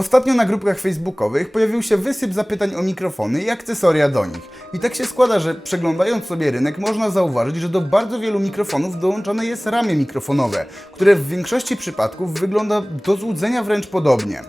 Ostatnio na grupkach facebookowych pojawił się wysyp zapytań o mikrofony i akcesoria do nich. I tak się składa, że przeglądając sobie rynek można zauważyć, że do bardzo wielu mikrofonów dołączone jest ramię mikrofonowe, które w większości przypadków wygląda do złudzenia wręcz podobnie.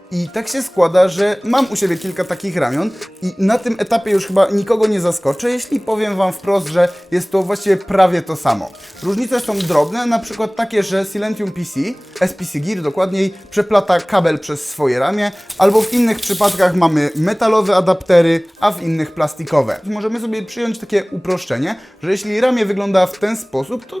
I tak się składa, że mam u siebie kilka takich ramion i na tym etapie już chyba nikogo nie zaskoczę, jeśli powiem Wam wprost, że jest to właściwie prawie to samo. Różnice są drobne, na przykład takie, że Silentium PC, SPC Gear dokładniej, przeplata kabel przez swoje ramię, albo w innych przypadkach mamy metalowe adaptery, a w innych plastikowe. Możemy sobie przyjąć takie uproszczenie, że jeśli ramię wygląda w ten sposób, to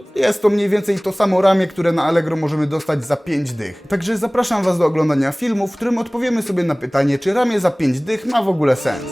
jest to mniej więcej to samo ramię, które na Allegro możemy dostać za 5 dych. Także zapraszam Was do oglądania filmu, w którym odpowiemy sobie na pytanie, czy ramię za 5 dych ma w ogóle sens.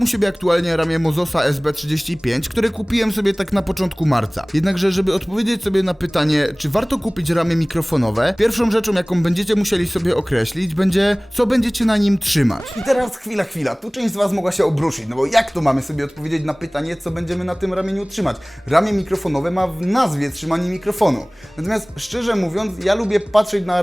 U siebie aktualnie ramię Mozosa SB35, które kupiłem sobie tak na początku marca. Jednakże, żeby odpowiedzieć sobie na pytanie, czy warto kupić ramię mikrofonowe, pierwszą rzeczą, jaką będziecie musieli sobie określić, będzie, co będziecie na nim trzymać. I teraz chwila, chwila, tu część z Was mogła się obruszyć, no bo jak to mamy sobie odpowiedzieć na pytanie, co będziemy na tym ramieniu trzymać? Ramię mikrofonowe ma w nazwie trzymanie mikrofonu. Natomiast szczerze mówiąc, ja lubię patrzeć na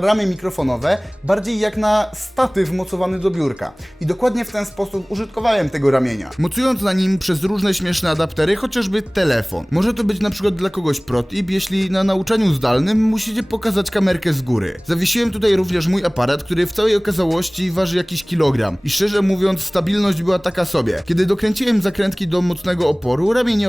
ramię mikrofonowe bardziej jak na statyw mocowany do biurka. I dokładnie w ten sposób użytkowałem tego ramienia. Mocując na nim przez różne śmieszne adaptery, chociażby telefon. Może to być na przykład dla kogoś protip, jeśli na nauczaniu zdalnym musicie pokazać kamerkę z góry. Zawiesiłem tutaj również mój aparat, który w całej okazałości waży jakiś kilogram. I szczerze mówiąc, stabilność była taka sobie. Kiedy dokręciłem zakrętki do mocnego oporu, ramię nie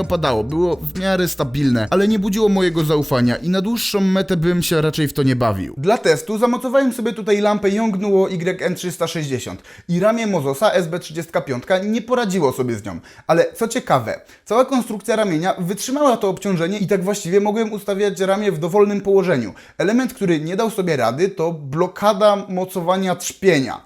opadało, było w miarę stabilne, ale nie budziło mojego zaufania i na dłuższą metę bym się raczej w to nie bawił. Dla testu zamocowałem sobie tutaj lampę Yongnuo YN360 i ramię Mozosa SB35 nie poradziło sobie z nią. Ale co ciekawe, cała konstrukcja ramienia wytrzymała to obciążenie i tak właściwie mogłem ustawiać ramię w dowolnym położeniu. Element, który nie dał sobie rady, to blokada mocowania trzpienia.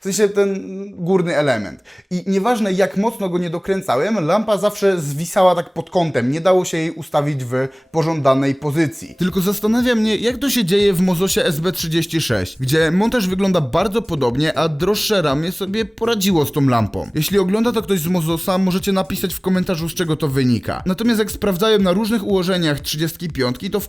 W sensie ten górny element. I nieważne jak mocno go nie dokręcałem, lampa zawsze zwisała tak pod kątem. Nie dało się jej ustawić w pożądanej pozycji. Tylko zastanawia mnie, jak to się dzieje w Mozosie SB36, gdzie montaż wygląda bardzo podobnie, a droższe ramię sobie poradziło z tą lampą. Jeśli ogląda to ktoś z Mozosa, możecie napisać w komentarzu z czego to wynika. Natomiast jak sprawdzałem na różnych ułożeniach 35, to w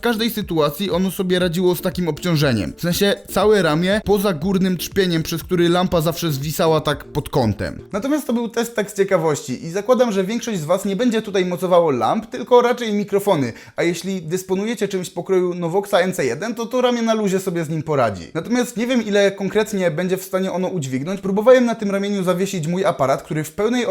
każdej sytuacji ono sobie radziło z takim obciążeniem. W sensie całe ramię poza górnym trzpieniem, przez który lampa zawsze zwisała tak pod kątem. Natomiast to był test tak z ciekawości i zakładam, że większość z Was nie będzie tutaj mocowało lamp, tylko raczej mikrofony. A jeśli dysponujecie czymś pokroju Novoxa NC1, to to ramię na luzie sobie z nim poradzi. Natomiast nie wiem ile konkretnie będzie w stanie ono udźwignąć. Próbowałem na tym ramieniu zawiesić mój aparat, który w pełnej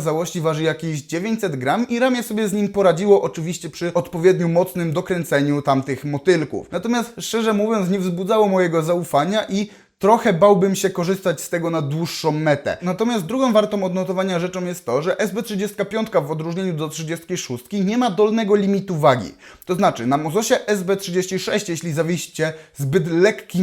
okazałości waży jakieś 900 gram i ramię sobie z nim poradziło oczywiście przy odpowiednio mocnym dokręceniu tamtych motylków. Natomiast szczerze mówiąc nie wzbudzało mojego zaufania i Trochę bałbym się korzystać z tego na dłuższą metę. Natomiast drugą wartą odnotowania rzeczą jest to, że SB35 w odróżnieniu do 36 nie ma dolnego limitu wagi. To znaczy na Mozosie SB36 jeśli zawiesicie zbyt lekki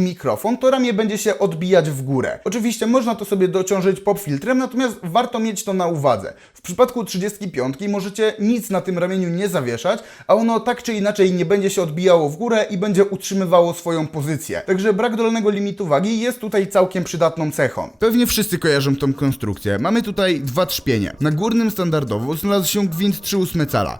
mikrofon, to ramię będzie się odbijać w górę. Oczywiście można to sobie dociążyć pop filtrem, natomiast warto mieć to na uwadze. W przypadku 35 możecie nic na tym ramieniu nie zawieszać, a ono tak czy inaczej nie będzie się odbijało w górę i będzie utrzymywało swoją pozycję. Także brak dolnego limitu wagi jest tutaj całkiem przydatną cechą. Pewnie wszyscy kojarzą tą konstrukcję. Mamy tutaj dwa trzpienie. Na górnym standardowo znalazł się gwint 3,8 cala.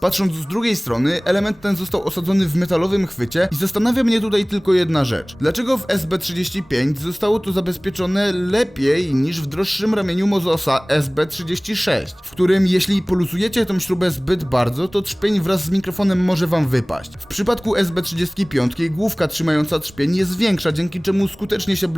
Patrząc z drugiej strony, element ten został osadzony w metalowym chwycie i zastanawia mnie tutaj tylko jedna rzecz. Dlaczego w SB35 zostało to zabezpieczone lepiej niż w droższym ramieniu Mozosa SB36, w którym jeśli poluzujecie tą śrubę zbyt bardzo, to trzpień wraz z mikrofonem może wam wypaść. W przypadku SB35 główka trzymająca trzpień jest większa, dzięki czemu skutecznie się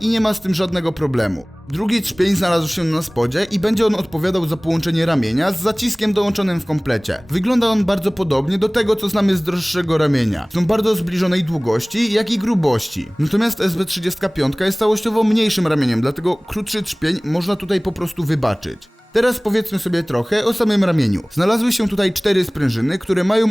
i nie ma z tym żadnego problemu. Drugi trzpień znalazł się na spodzie i będzie on odpowiadał za połączenie ramienia z zaciskiem dołączonym w komplecie. Wygląda on bardzo podobnie do tego, co znamy z droższego ramienia. Są bardzo zbliżonej długości, jak i grubości. Natomiast SB35 jest całościowo mniejszym ramieniem, dlatego krótszy trzpień można tutaj po prostu wybaczyć. Teraz powiedzmy sobie trochę o samym ramieniu. Znalazły się tutaj cztery sprężyny, które mają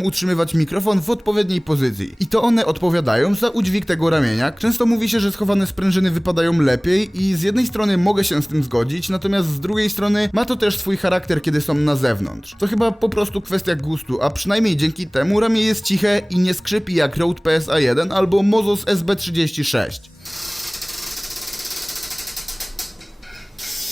utrzymywać mikrofon w odpowiedniej pozycji. I to one odpowiadają za udźwig tego ramienia. Często mówi się, że schowane sprężyny wypadają lepiej i z jednej strony mogę się z tym zgodzić, natomiast z drugiej strony ma to też swój charakter, kiedy są na zewnątrz. To chyba po prostu kwestia gustu, a przynajmniej dzięki temu ramię jest ciche i nie skrzypi jak Rode PSA1 albo Mozos SB36.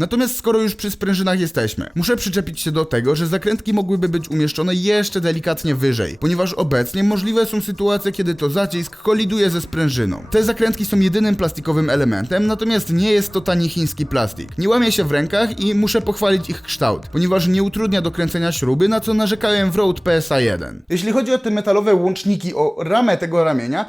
Natomiast skoro już przy sprężynach jesteśmy, muszę przyczepić się do tego, że zakrętki mogłyby być umieszczone jeszcze delikatnie wyżej, ponieważ obecnie możliwe są sytuacje, kiedy to zacisk koliduje ze sprężyną. Te zakrętki są jedynym plastikowym elementem, natomiast nie jest to tani chiński plastik. Nie łamie się w rękach i muszę pochwalić ich kształt, ponieważ nie utrudnia do kręcenia śruby, na co narzekałem w Road PSA 1. Jeśli chodzi o te metalowe łączniki, o ramę tego ramienia,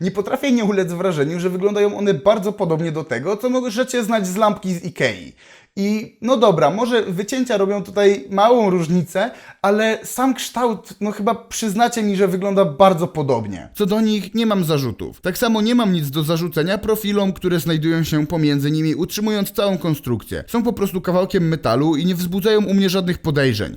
nie potrafię nie ulec wrażeniu, że wyglądają one bardzo podobnie do tego, co możecie znać z lampki z Ikei. I no dobra, może wycięcia robią tutaj małą różnicę, ale sam kształt, no chyba przyznacie mi, że wygląda bardzo podobnie. Co do nich nie mam zarzutów. Tak samo nie mam nic do zarzucenia profilom, które znajdują się pomiędzy nimi, utrzymując całą konstrukcję. Są po prostu kawałkiem metalu i nie wzbudzają u mnie żadnych podejrzeń.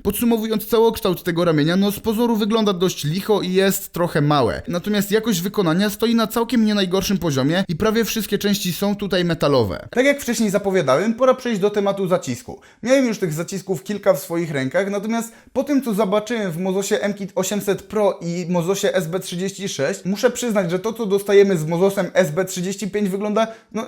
Podsumowując całokształt tego ramienia, no z pozoru wygląda dość licho i jest trochę małe. Natomiast jakość wykonania stoi na całkiem nie najgorszym poziomie i prawie wszystkie części są tutaj metalowe. Tak jak wcześniej zapowiadałem, pora przejść do tematu zacisku. Miałem już tych zacisków kilka w swoich rękach, natomiast po tym co zobaczyłem w Mozosie MKit 800 Pro i Mozosie SB36, muszę przyznać, że to co dostajemy z Mozosem SB35 wygląda no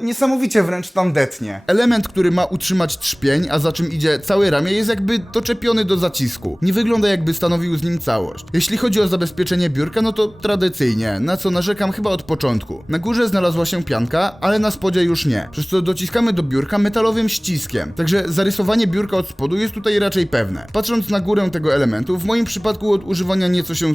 niesamowicie wręcz tandetnie. Element, który ma utrzymać trzpień, a za czym idzie całe ramię, jest jakby doczepiony do zacisku. Nie wygląda jakby stanowił z nim całość. Jeśli chodzi o zabezpieczenie biurka, no to tradycyjnie, na co narzekam chyba od początku. Na górze znalazła się pianka, ale na spodzie już nie, przez co dociskamy do biurka metalowym ściskiem. Także zarysowanie biurka od spodu jest tutaj raczej pewne. Patrząc na górę tego elementu, w moim przypadku od używania nieco się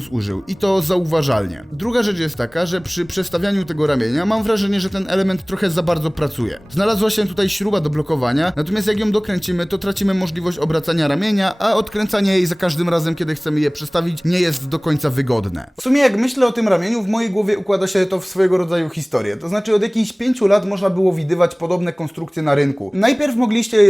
zużył i to zauważalnie. Druga rzecz jest taka, że przy przestawianiu tego ramienia mam wrażenie, że ten element trochę za bardzo pracuje. Znalazła się tutaj śruba do blokowania, natomiast jak ją dokręcimy, to tracimy możliwość obracania ramienia, a odkręcanie jej za każdym razem, kiedy chcemy je przestawić, nie jest do końca wygodne. W sumie jak myślę o tym ramieniu, w mojej głowie układa się to w swojego rodzaju historię. To znaczy od jakichś pięciu lat można było widywać podobne konstrukcje na rynku. Najpierw mogliście je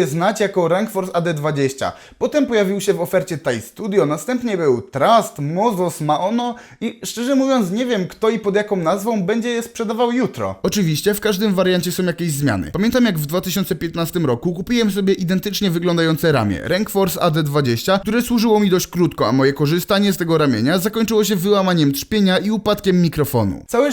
znać jako Rankforce AD20. Potem pojawił się w ofercie Thai Studio, następnie był Trust, Mozos, Maono i szczerze mówiąc nie wiem kto i pod jaką nazwą będzie je sprzedawał jutro. Oczywiście w każdym wariancie są jakieś zmiany. Pamiętam jak w 2015 roku kupiłem sobie identycznie wyglądające ramię Rankforce AD20, które służyło mi dość krótko, a moje korzystanie z tego ramienia zakończyło się wyłamaniem trzpienia i upadkiem mikrofonu. Całe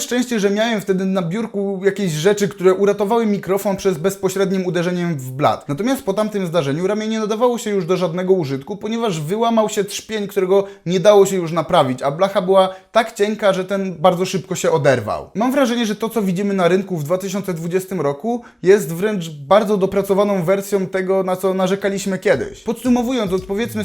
szczęście, że miałem wtedy na biurku jakieś rzeczy, które uratowały mikrofon przez bezpośrednim uderzeniem w blat. Natomiast po tamtym zdarzeniu ramię nie nadawało się już do żadnego użytku, ponieważ wyłamał się trzpień, którego nie dało się już naprawić, a blacha była tak cienka, że ten bardzo szybko się oderwał. Mam wrażenie, że to co widzimy na rynku w 2020 roku jest wręcz bardzo dopracowaną wersją tego, na co narzekaliśmy kiedyś. Podsumowując, odpowiedzmy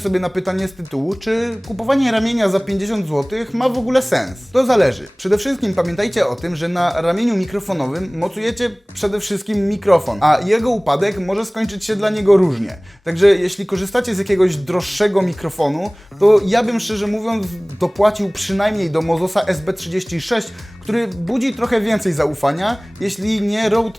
sobie na pytanie z tytułu, czy kupowanie ramienia za 50 zł ma w ogóle sens? To zależy. Przede wszystkim pamiętajcie o tym, że na ramieniu mikrofonowym mocujecie przede wszystkim mikrofon, a jego upadek może skończyć się dla niego różnie. Także jeśli korzystacie z jakiegoś droższego mikrofonu, to ja bym szczerze mówiąc dopłacił przynajmniej do Mozosa SB36, który budzi trochę więcej zaufania, jeśli nie Rode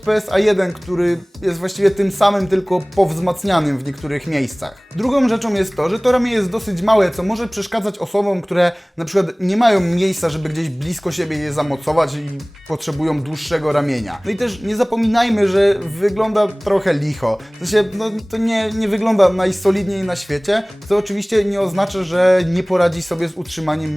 PSA 1, który jest właściwie tym samym, tylko powzmacnianym w niektórych miejscach. Drugą rzeczą jest to, że to ramię jest dosyć małe, co może przeszkadzać osobom, które na przykład nie mają miejsca, żeby gdzieś blisko siebie je zamocować i potrzebują dłuższego ramienia. No i też nie zapominajmy, że wygląda trochę licho. W sensie, no to nie, nie wygląda najsolidniej na świecie, co oczywiście nie oznacza, że nie poradzi sobie z utrzymaniem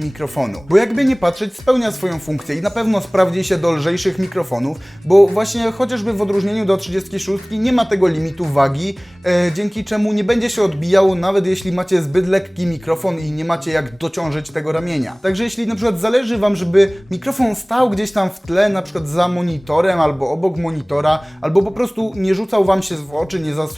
mikrofonu. Bo jakby nie patrzeć, spełnia swoją funkcję i na pewno sprawdzi się do lżejszych mikrofonów, bo właśnie chociażby w odróżnieniu do 36 nie ma tego limitu wagi, e, dzięki czemu nie będzie się odbijało nawet jeśli macie zbyt lekki mikrofon i nie macie jak dociążyć tego ramienia. Także jeśli na przykład zależy Wam, żeby mikrofon stał gdzieś tam w tle, na przykład za monitorem albo obok monitora, albo po prostu nie rzucał Wam się w oczy, nie zasłaniał,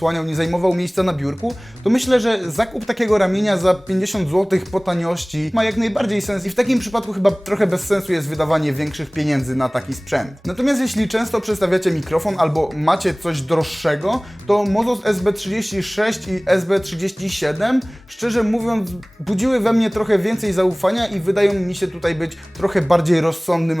nie zajmował miejsca na biurku, to myślę, że zakup takiego ramienia za 50 zł po taniości ma jak najbardziej sens i w takim przypadku chyba trochę bez sensu jest wydawanie większych pieniędzy na taki sprzęt. Natomiast jeśli często przestawiacie mikrofon albo macie coś droższego, to Mozos SB36 i SB37 szczerze mówiąc budziły we mnie trochę więcej zaufania i wydają mi się tutaj być trochę bardziej rozsądnym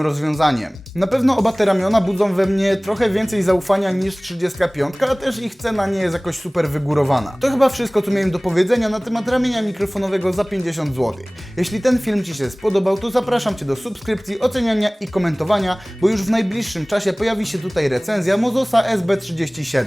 rozwiązaniem. Na pewno oba te ramiona budzą we mnie trochę więcej zaufania niż 35, a też ich cena nie jest jakoś super wygórowana. To chyba wszystko, co miałem do powiedzenia na temat ramienia mikrofonowego za 50 zł. Jeśli ten film Ci się spodobał, to zapraszam Cię do subskrypcji, oceniania i komentowania, bo już w najbliższym czasie pojawi się tutaj recenzja Mozosa SB37.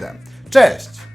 Cześć!